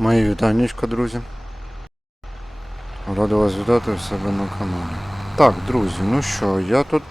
Мої вітаннячка, друзі. Радий вас вітати в себе на каналі. Так, друзі, ну що, я тут,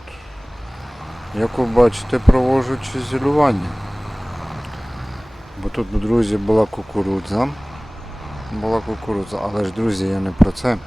як ви бачите, проводжу чизелювання. Бо тут, друзі, була кукурудза. Була кукурудза, але ж, друзі, я не про це.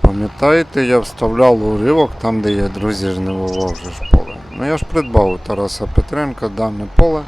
Пам'ятаєте, я вставляв уривок там, де я, друзі, жнивував вже ж поле. Ну я ж придбав у Тараса Петренка дане поле.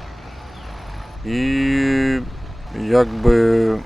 І якби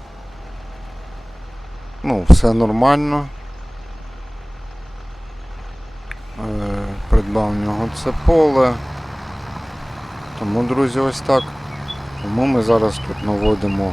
ну, все нормально. Е, придбав в нього це поле. Тому, друзі, ось так. Тому ми зараз тут наводимо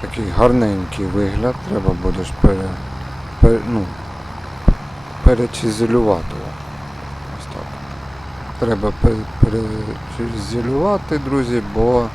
такий гарненький вигляд. Треба буде ж пере, пере, ну, перечизелювати. Ось так. Треба пе- перечизелювати, друзі, бо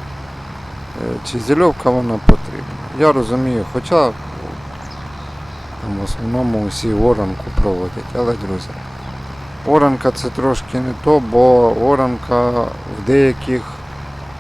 е, чизельовка вона потрібна. Я розумію, хоча там в основному усі оранку проводять, але друзі. Оранка це трошки не то, бо оранка в деяких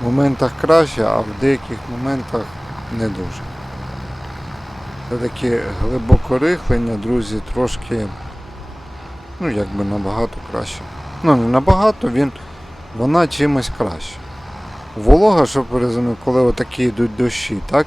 моментах краще, а в деяких моментах не дуже. Це таке глибоке рихлення, друзі, трошки, ну якби набагато краще. Ну не набагато, він, вона чимось краще. Волога, щоб ви коли отакі йдуть дощі, так?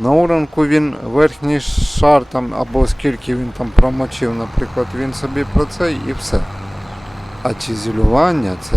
На уранку він верхній шар там, або скільки він там промочив, наприклад, він собі про це і все. А чизелювання це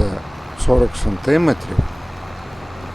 40 сантиметрів,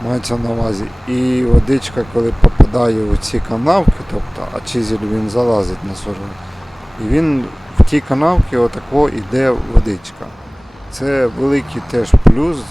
мається на увазі. І водичка, коли попадає у ці канавки, тобто, а він залазить на 40, і він в ті канавки отако йде водичка. Це великий теж плюс е,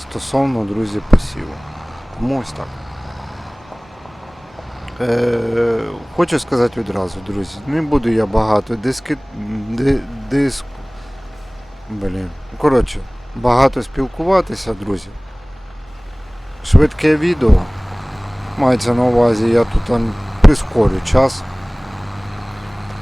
стосовно, друзі, посіву. Тому ось так. Е, хочу сказати відразу, друзі, не буду я багато диски, ди, диск, блін. Коротше, багато спілкуватися, друзі. Швидке відео. Мається на увазі, я тут там прискорю час.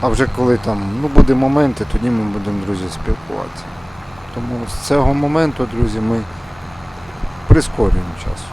А вже коли там ну, буде моменти, тоді ми будемо, друзі, спілкуватися. Тому з цього моменту, друзі, ми прискорюємо час.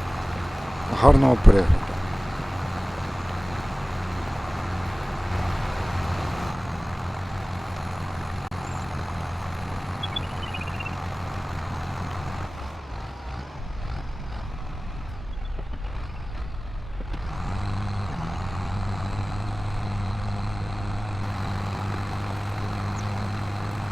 Гарного перегляду.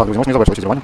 Так, друзі, можете не завершити зірвання.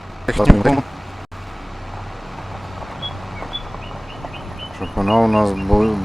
Щоб вона у нас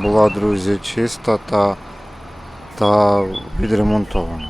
була, друзі, чиста та, та відремонтована.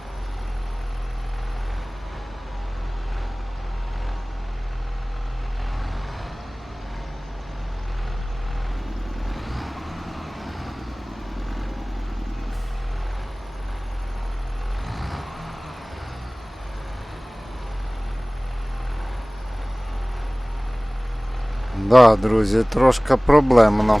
Да, друзі, трошки проблемно.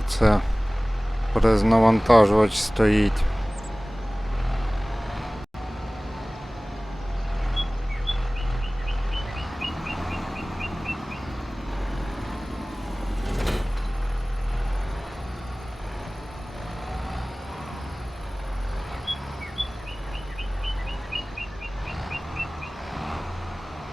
Оце перезнавантажувач стоїть.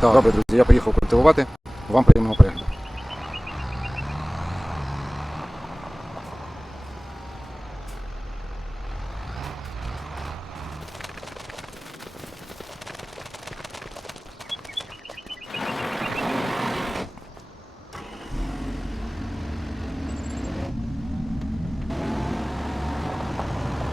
Так, добре, друзі, я поїхав культивувати. Вам приємного перегляду.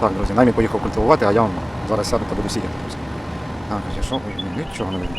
Так, друзі, наймі поїхав культивувати, а я вам зараз сяду та буду сіяти, друзі. Так, а що? Ой, ні, Нічого не видно.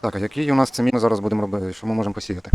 Так, а який у нас це ми зараз будемо робити? Що ми можемо посіяти?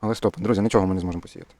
Але стоп, друзі, нічого ми не зможемо посіяти.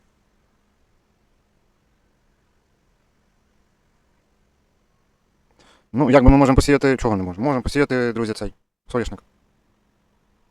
Ну, як би ми можемо посіяти, чого не можемо? Можемо посіяти, друзі, цей соняшник.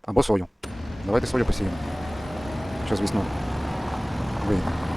Або сою. Давайте сою посіємо. Що, звісно, вийде.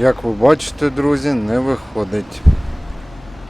Як ви бачите, друзі, не виходить.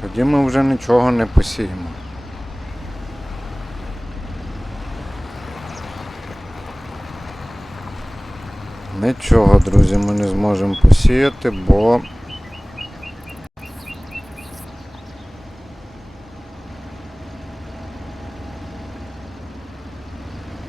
Тоді ми вже нічого не посіємо. Нічого, друзі, ми не зможемо посіяти, бо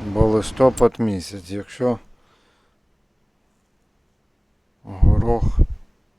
бо листопад місяць. Якщо горох,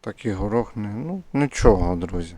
такий горох не. Ну, нічого, друзі.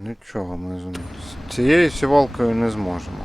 Нічого ми з цією сівалкою не зможемо.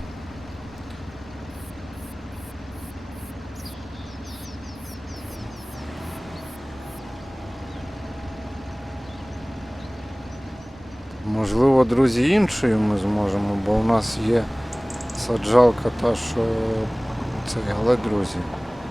Можливо, друзі, іншою ми зможемо, бо у нас є саджалка та, що цей, але друзі,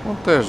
ну теж,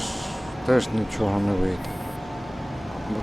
теж нічого не вийде.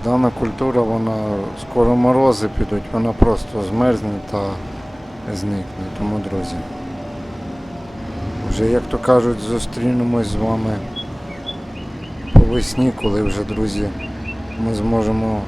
Дана культура, вона скоро морози підуть, вона просто змерзне та зникне. Тому, друзі. Вже, як то кажуть, зустрінемось з вами по весні, коли вже, друзі, ми зможемо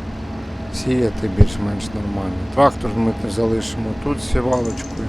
сіяти більш-менш нормально. Трактор ми залишимо тут сівалочкою.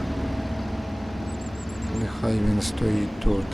Нехай він стоїть тут.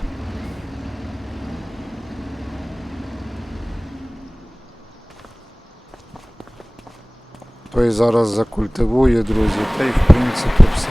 Той зараз закультивує, друзі, та й в принципі все.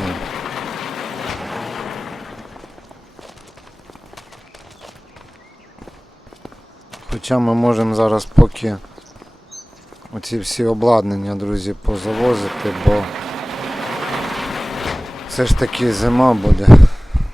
Хоча ми можемо зараз поки оці всі обладнання, друзі, позавозити, бо все ж таки зима буде.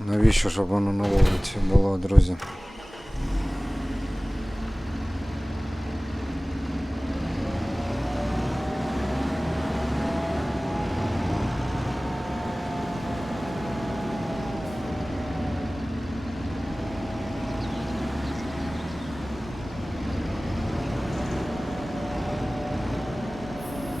Навіщо, щоб воно на вулиці було, друзі?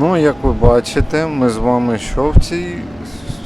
Ну, як ви бачите, ми з вами що в цій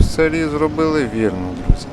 серії зробили? Вірно, друзі.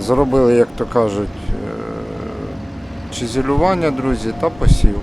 Зробили, як то кажуть, е, чизелювання, друзі, та посів.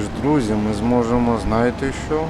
Ж, друзі, ми зможемо, знаєте що?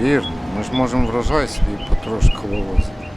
Вірно, ми ж можемо врожай свій потрошку вивозити.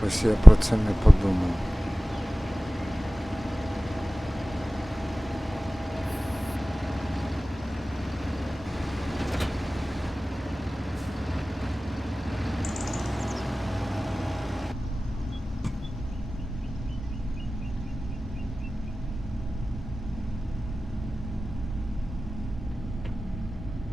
Щось я про це не подумав.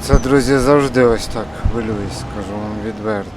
Оце, друзі, завжди ось так хвилююсь, скажу вам відверто.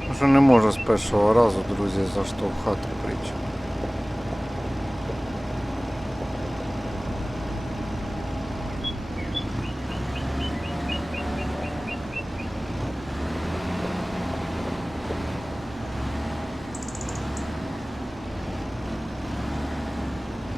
Тому Що не можу з першого разу, друзі, заштовхати притчу.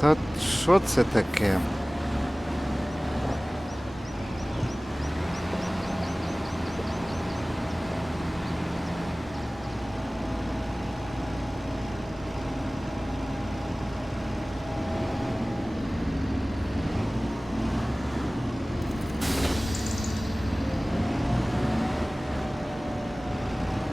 Та що це таке?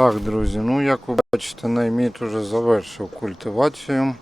Так, друзі, ну як ви бачите, найміт уже завершив культивацію.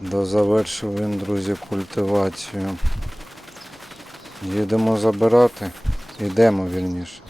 Дозавершив він, друзі, культивацію. Їдемо забирати. Йдемо вірніше.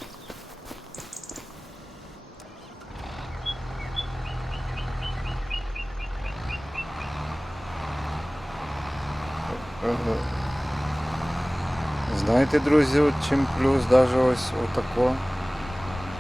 Знаєте, друзі, от чим плюс навіть ось отако.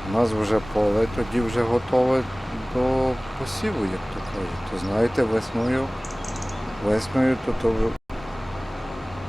У нас вже поле тоді вже готове до посіву, як то кажуть. То знаєте, весною, весною то, то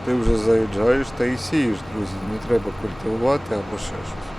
ти вже заїжджаєш та і сієш, друзі. Не треба культивувати або ще щось.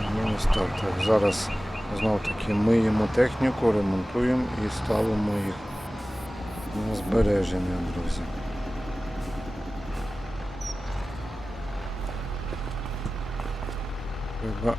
Ну ось так, так. Зараз знов таки миємо техніку, ремонтуємо і ставимо їх на збереження, друзі. Треба.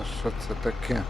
А що це таке?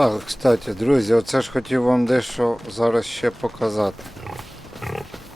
Так, кстати, друзі, оце ж хотів вам дещо зараз ще показати.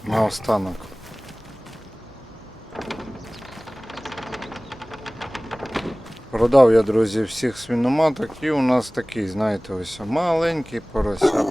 Наостанок. Продав я, друзі, всіх свиноматок і у нас такий, знаєте, ось маленький порося.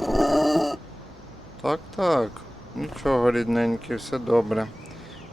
Так, так. Нічого рідненький, все добре.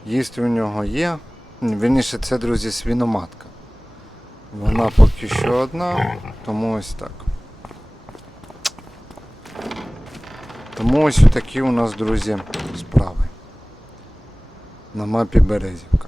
Їсти у нього є. Вірніше, це, друзі, свиноматка. Вона поки що одна, тому ось так. Тому ось такі у нас, друзі, справи. на мапі Березівка.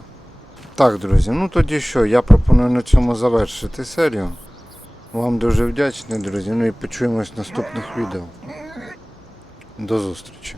Так, друзі, ну тоді що, я пропоную на цьому завершити серію. Вам дуже вдячний, друзі. Ну і почуємось в наступних відео. До зустрічі.